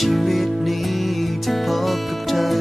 ชีวิตนี้ที่พบกับเธอ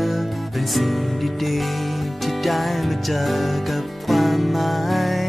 เป็นสิ่งดีๆ ที่ได้มาเจอกับความหมาย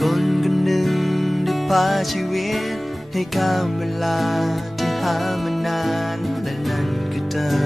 คนคนหนึ่งได้พาชีวิต ให้ข้ามเวลาที่หามานานและนั่นคือเธอ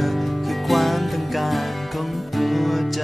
คือความต้องการของหัวใจ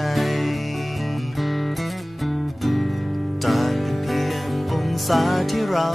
ต่างกันเพียงองศาที่เรา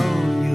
อยู่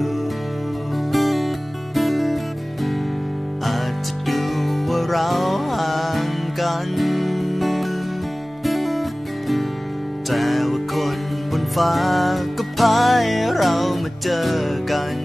ัน แต่ว่าคนบนฟ้าก็พาเรามาเจอกัน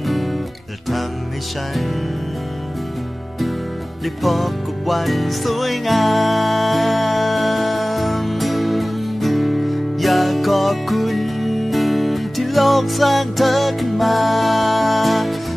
และทำให้ฉัน ได้พบกับวันสวยงาม อยากขอบคุณ ที่โลกสร้างเธอขึ้นมา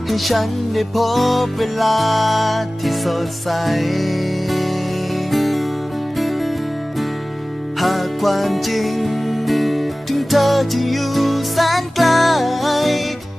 ให้ฉันได้พบเวลาที่สดใส ความจริง ถึงเธอจะอยู่แสนไกล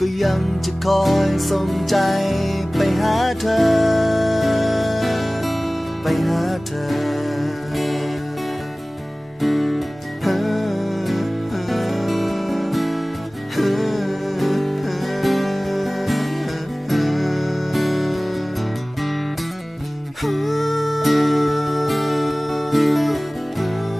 ก็ยังจะคอยส่งใจไปหาเธอ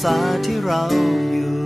งองศาที่เราอยู่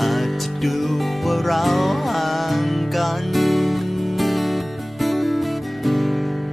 อาจจะดูว่าเราห่างกัน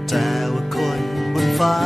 แต่ว่าคนบนฟ้า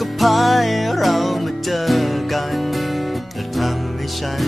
ก็พาให้เรามาเจอกันและทำให้ฉัน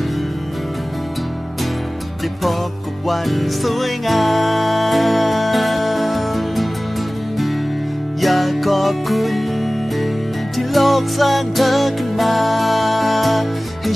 ได้พบกับวันสวยงาม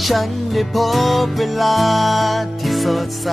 ฉันได้พบเวลาที่สดใส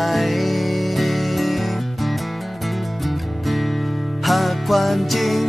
หากความจริง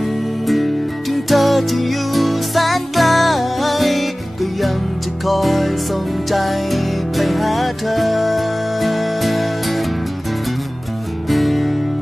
ถึงเธอจะอยู่แสนไกล ก็ยังจะคอยส่งใจไปหาเธอ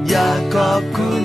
อยากขอบคุณ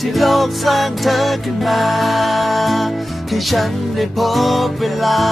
ที่โลกสร้างเธอขึ้นมา ให้ฉันได้พบเวลา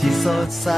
ที่สดใส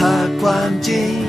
หากความจริง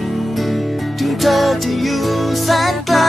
ถึงเธอจะอยู่แสนไกล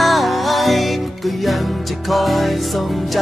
ก็ยังจะคอยส่งใจ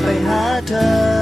ไปหาเธอ